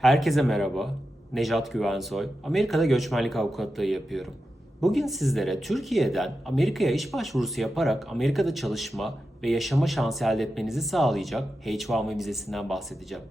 Herkese merhaba. Nejat Güvensoy. Amerika'da göçmenlik avukatlığı yapıyorum. Bugün sizlere Türkiye'den Amerika'ya iş başvurusu yaparak Amerika'da çalışma ve yaşama şansı elde etmenizi sağlayacak H1B vizesinden bahsedeceğim.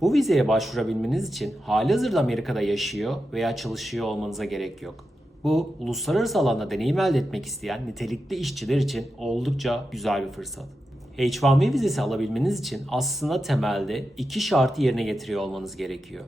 Bu vizeye başvurabilmeniz için halihazırda Amerika'da yaşıyor veya çalışıyor olmanıza gerek yok. Bu uluslararası alanda deneyim elde etmek isteyen nitelikli işçiler için oldukça güzel bir fırsat. H1B vizesi alabilmeniz için aslında temelde iki şartı yerine getiriyor olmanız gerekiyor.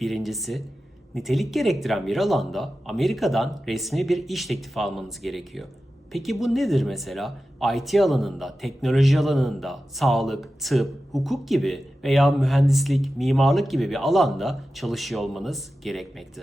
Birincisi, nitelik gerektiren bir alanda Amerika'dan resmi bir iş teklifi almanız gerekiyor. Peki bu nedir mesela? IT alanında, teknoloji alanında, sağlık, tıp, hukuk gibi veya mühendislik, mimarlık gibi bir alanda çalışıyor olmanız gerekmekte.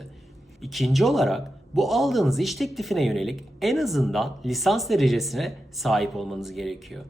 İkinci olarak bu aldığınız iş teklifine yönelik en azından lisans derecesine sahip olmanız gerekiyor.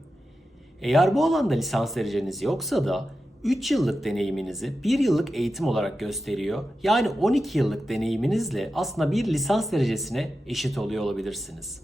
Eğer bu alanda lisans dereceniz yoksa da 3 yıllık deneyiminizi 1 yıllık eğitim olarak gösteriyor. Yani 12 yıllık deneyiminizle aslında bir lisans derecesine eşit oluyor olabilirsiniz.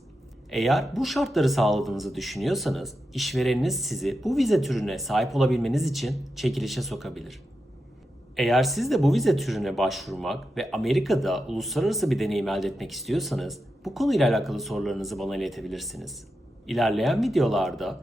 Eğer bu şartları sağladığınızı düşünüyorsanız işvereniniz sizi bu vize türüne sahip olabilmeniz için çekilişe sokabilir. Eğer siz de bu vize türüne başvurmak ve Amerika'da uluslararası bir deneyim elde etmek istiyorsanız bu konuyla alakalı sorularınızı bana iletebilirsiniz. İlerleyen videolarda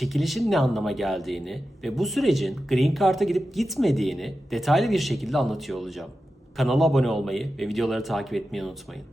çekilişin ne anlama geldiğini ve bu sürecin Green Card'a gidip gitmediğini detaylı bir şekilde anlatıyor olacağım. Kanala abone olmayı ve videoları takip etmeyi unutmayın.